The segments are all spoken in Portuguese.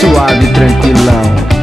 suave, tranquilão.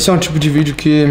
Esse é um tipo de vídeo que.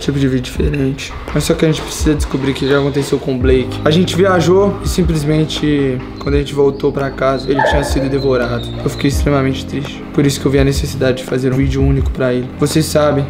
Tipo de vídeo diferente. Mas só que a gente precisa descobrir o que já aconteceu com o Blake. A gente viajou e simplesmente, quando a gente voltou pra casa, ele tinha sido devorado. Eu fiquei extremamente triste. Por isso que eu vi a necessidade de fazer um vídeo único pra ele. Vocês sabem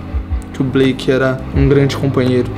que o Blake era um grande companheiro.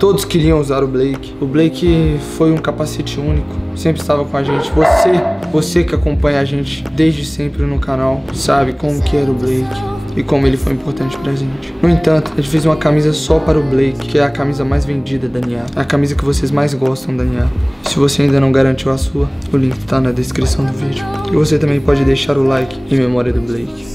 Todos queriam usar o Blake. O Blake foi um capacete único. Sempre estava com a gente. Você, você que acompanha a gente desde sempre no canal, sabe como que era o Blake e como ele foi importante pra gente. No entanto, a gente fez uma camisa só para o Blake, que é a camisa mais vendida da Nia. É a camisa que vocês mais gostam da Nia. Se você ainda não garantiu a sua, o link tá na descrição do vídeo. E você também pode deixar o like em memória do Blake.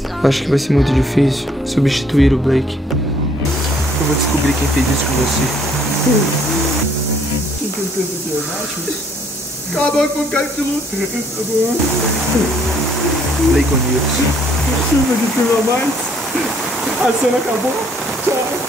Eu acho que vai ser muito difícil substituir o Blake. Eu vou descobrir quem fez isso com você. Quem que fez aqui? Acaba com o cara de luta. Tá bom. Blake O'Neill. Precisa de filmar mais. A cena acabou. Tchau.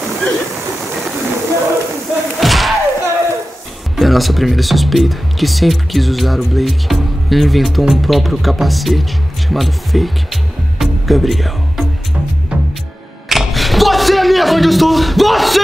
E a nossa primeira suspeita, que sempre quis usar o Blake, ele inventou um próprio capacete chamado Fake Gabriel. Você mesmo onde eu estou! Você!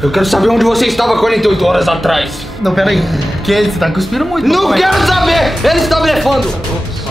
Eu quero saber onde você estava 48 horas atrás. Não, pera aí. Que ele, você tá cuspindo muito. Não quero saber! Ele está blefando!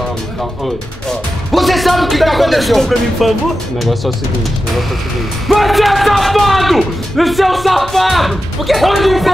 Calma, calma. Oi, ó. Você sabe o que, que aconteceu? pra mim, por favor? O negócio é o seguinte, o negócio é o seguinte. Você é safado! Seu safado! Porque onde você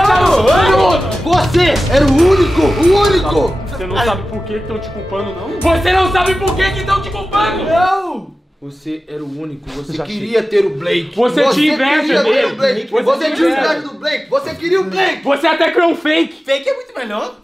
Você era o único, o único! Você não sabe por que estão te culpando, não? Você não sabe por que estão te culpando! Não! Você era o único, você queria ter o Blake. Você tinha inveja dele. Blake. Você Você, tinha inveja. do Blake. Você queria o Blake. Você até criou um fake! Fake é muito melhor.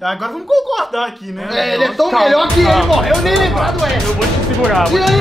Agora vamos concordar aqui, né? É, ele é tão Calma, melhor que ele calma. morreu, nem lembrado é. Eu vou te segurar. E aí?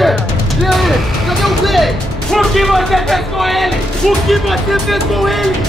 E aí? Cadê o Blake? O que você fez com ele? O que você fez com ele?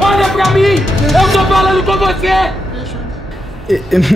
Olha pra mim! Eu tô falando com você!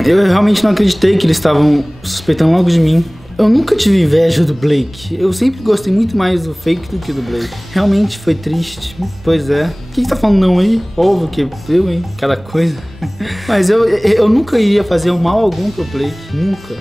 Eu realmente não acreditei que eles estavam suspeitando logo de mim. Eu nunca tive inveja do Blake. Eu sempre gostei muito mais do fake do que do Blake. Realmente foi triste. Pois é. Quem tá falando não aí? Ovo que eu, hein? Cada coisa. Mas eu, eu nunca iria fazer um mal algum pro Blake. Nunca.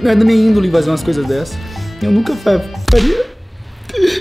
Não é da minha índole fazer umas coisas dessas. Eu nunca fa- faria.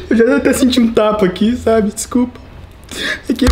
Eu já até senti um tapa aqui, sabe? Desculpa. É que...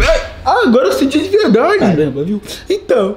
Ah, agora eu senti de verdade. Caramba, viu? Então,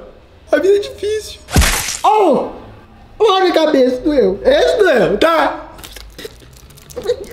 a vida é difícil. Oh! Olha a cabeça, doeu. Esse doeu, tá? O que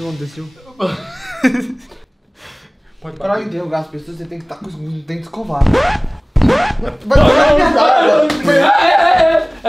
aconteceu? Pode Pra interrogar as pessoas, você tem que estar com os dentes escovados. Vai falar de verdade.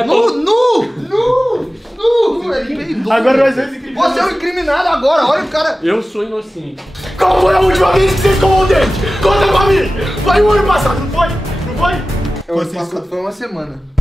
Nu, nu, nu, nu. Agora nós dois incriminados. Você é o incriminado agora, olha o cara. Eu sou inocente. Qual foi a última vez que você escovou o dente? Conta pra mim! Foi o ano passado, não foi? Não foi? O ano passado foi uma semana.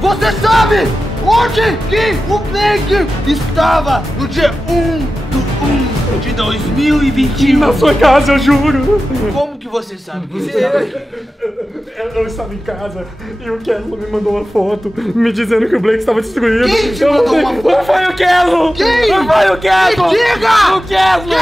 Você sabe onde que o Blake estava no dia 1 do 1 de 2021? Na sua casa, eu juro. Como que você sabe? Você Eu, eu estava em casa e o Keslo me mandou uma foto me dizendo que o Blake estava destruído. Quem te mandou uma foto? Não foi o Keslo! Quem? Não foi o Keslo! Me diga! O Keslo!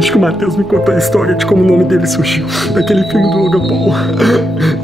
Deixa que o Matheus me contou a história de como o nome dele surgiu. Daquele filme do Logan Paul.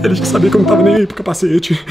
Ele já sabia que eu não tava nem aí pro capacete.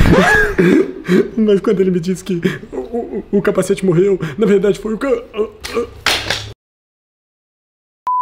Mas quando ele me disse que o, o- o capacete morreu, na verdade foi o.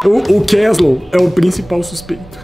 O, o Keslow é o principal suspeito.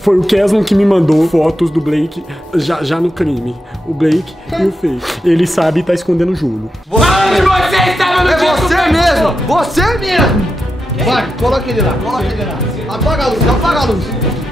Foi o Keslow que me mandou fotos do Blake já, já no crime. O Blake e o Fake. Ele sabe e tá escondendo o Júlio. Onde você estava no É você mesmo! Você mesmo! Vai, coloca ele lá, coloca ele lá. Apaga a luz, apaga a luz.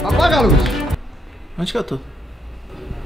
Apaga a luz. Onde que eu tô? O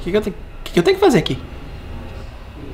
que, que, eu tenho- que, que eu tenho que fazer aqui?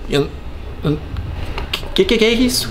Eu, Que que que é isso?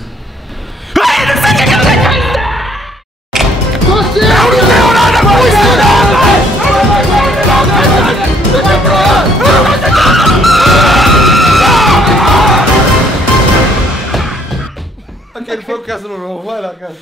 Aquele foi o caso normal, vai lá, cara.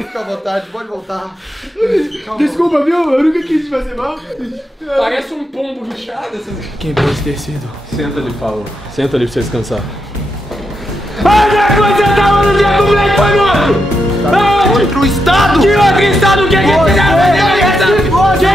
Pode, ficar à vontade, pode voltar. Desculpa, viu? Eu nunca quis te fazer mal. Parece um pombo bichado. Quem pode ter sido? Senta ali, Paulo. Senta ali pra você descansar. Onde é que você tava no dia que o moleque foi morto? Aonde? Pro Estado! Que outro estado? O que é que você Você, tava você,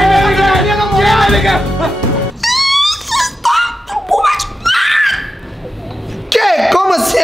Que? Como assim?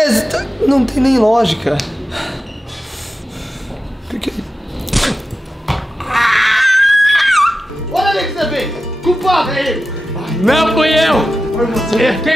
Não tem nem lógica.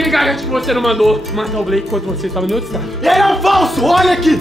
Me garante que você não mandou matar o Blake enquanto você estava em outro estado? Ele é um falso, olha aqui!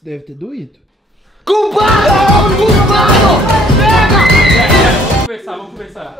Deve ter doído. Culpado! Culpado! Vamos conversar, vamos conversar.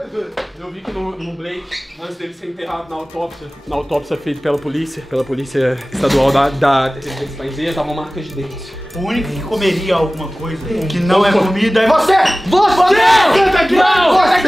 Eu vi que no, no Blake, antes dele ser enterrado na autópsia, na autópsia feita pela polícia, pela polícia estadual da, da Residência Painzeira, estavam marcas de dentes. O único que comeria alguma coisa que não é comida é Você! Você! Senta aqui!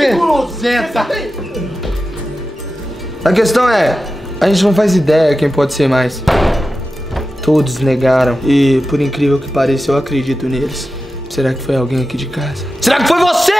Você! Senta! A questão é, a gente não faz ideia quem pode ser mais. Todos negaram e, por incrível que pareça, eu acredito neles. Será que foi alguém aqui de casa? Será que foi você?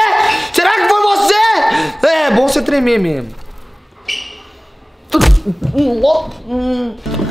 Será que foi você? É, bom você tremer mesmo.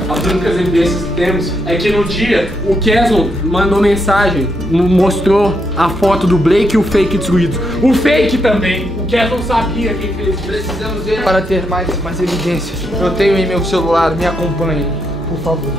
As únicas evidências que temos é que no dia o Kesson mandou mensagem, mo- mostrou a foto do Blake e o fake destruídos. O fake também. O Kesson sabia quem fez isso. Precisamos ver para ter mais, mais evidências. Eu tenho em meu celular, me acompanhe, por favor.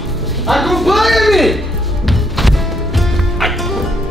Acompanhe-me!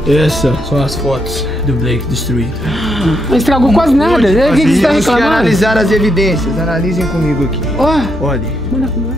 Essas são as fotos do Blake destruído. Não estragou quase nada. né? O que, que você tá Temos que reclamando? analisar as evidências. Analisem comigo aqui. Ó, Olhe,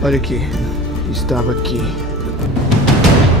olha aqui. Estava aqui.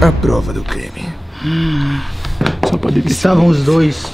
A prova do crime. Estavam os dois.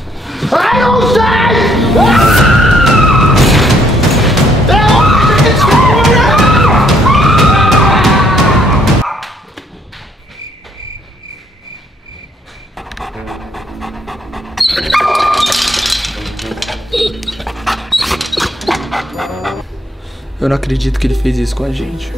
Eu não acredito que ele fez isso com a gente.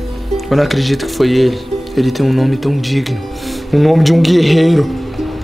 Eu não acredito que foi ele. Ele tem um nome tão digno. O nome de um guerreiro.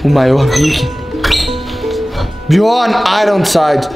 O maior viking. Bjorn Ironside.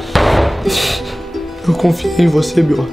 Eu confiei em você, Bjorn.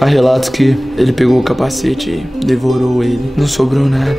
Há relatos que ele pegou o capacete e devorou ele. Não sobrou nada.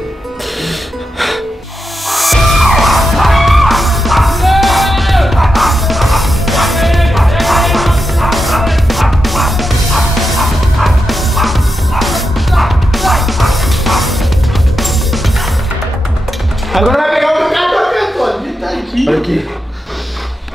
Agora vai pegar outro cara pra cantor. Tá aqui. Olha aqui.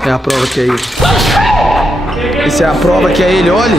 É a prova que é ele. Isso é a prova que é ele, olha.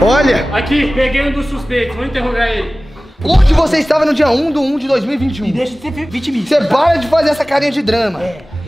Olha! aqui, peguei um dos suspeitos, vou interrogar ele. Onde você estava no dia 1 de 1 de 2021? Deixa de ser vitimista. Você para de fazer essa carinha de drama.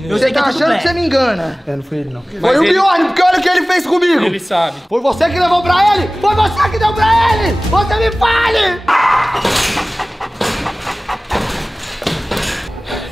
Você tá achando que você me engana. É, não foi ele não. Foi o ele- Bjorn, porque olha o que ele fez comigo. Ele sabe. Foi você que levou pra ele! Foi você que deu pra ele! Você me fale!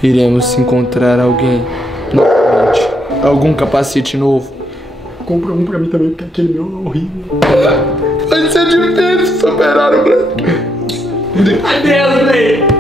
Iremos encontrar alguém novamente. Algum capacete novo. Compra um pra mim também, porque aquele meu é horrível. Vai ser difícil superar o Black. Adeus, Blake.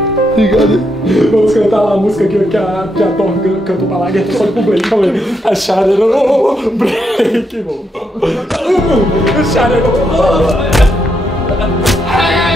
Vamos cantar lá a música que, que a, que a Thor cantou pra lá, que é só pro Blake. Calma aí. A Shadow, oh, Blake, bom. A Shadow, É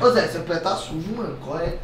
Ô Zé, seu pé tá sujo, mano. Qual é?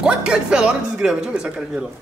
Qual que é de velório ou desgrama? Deixa eu ver sua cara de velório.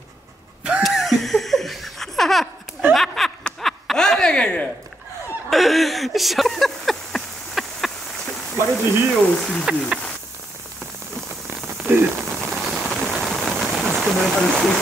Para de rir, ô Cid. Esse câmera parece que é o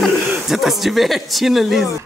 Cid. Você tá se divertindo, Lisa.